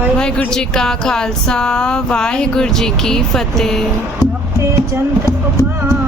ਵਾਹਿਗੁਰੂ ਜੀ ਕਾ ਖਾਲਸਾ ਵਾਹਿਗੁਰੂ ਜੀ ਕੀ ਫਤਿਹ। ਆਪੇ ਜੰਤ ਉਪਾਇਨ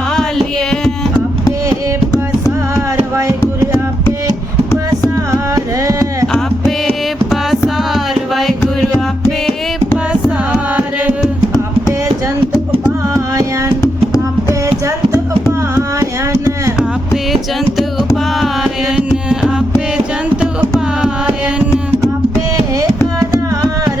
ਉਪਾਇਨ ਆਪੇ ਜੰਤ ਉਪਾਇਨ ਆਪੇ ਜੰਤ ਉਪਾਇਨ ਆਪੇ ਜੰਤ ਉਪਾਇਨ ਆਪੇ ਆਧਾਰ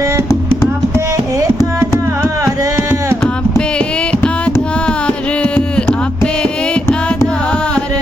ਆਪੇ ਆਧਾਰ। ਆਪੇ ਆਧਾਰ ਆਪੇ ਆਧਾਰ।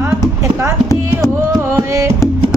ਆਪ ਇਕਾਤੀ ਹੋਏ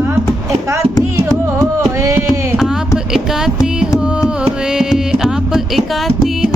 ਆਪ ਇਕਾਤੀ ਹੋਏ। ਆਪ ਇਕਾਤੀ ਹੋਏ ਆਪ ਇਕਾਤੀ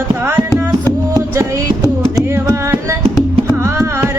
ਜਗਤ ਤਾਰਨਾ ਸੂਝਈ ਤੂੰ ਦੇਵਨ ਹਾਰ।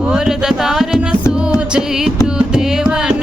ਔਰਤ ਤਾਰਨ ਸੂਝਈ ਤੂੰ ਦੇਵਨ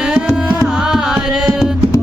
ਹਾਰ।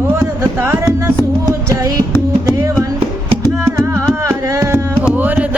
ਔਰਤ ਤਾਰਨ ਸੂਝਈ ਤੂੰ ਦੇਵਨ ਹਾਰ। ਔਰਤ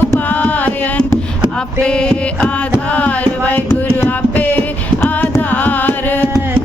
ਉਪਾਇਨ ਆਪੇ ਆਧਾਰ ਵਾਹਿਗੁਰੂ ਆਪੇ ਆਧਾਰ।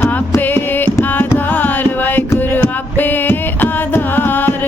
ਆਪੇ ਆਧਾਰ ਵਾਹਿਗੁਰੂ ਆਪੇ ਆਧਾਰ।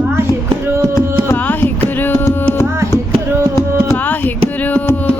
ਵਾਹਿਗੁਰੂ। ਵਾਹਿਗੁਰੂ। ਵਾਹਿਗੁਰੂ। ਵਾਹਿਗੁਰੂ।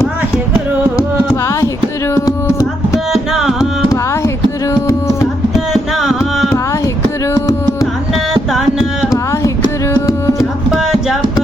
ਵਾਹਿਗੁਰੂ। ਵਾਹਿਗੁਰੂ। ਸਤਨਾਮ। ਵਾਹਿਗੁਰੂ। ਸਤਨਾਮ। ਵਾਹਿਗੁਰੂ। ਤਨ ਤਨ ਵਾਹਿਗੁਰੂ। ਜਪ ਜਪ।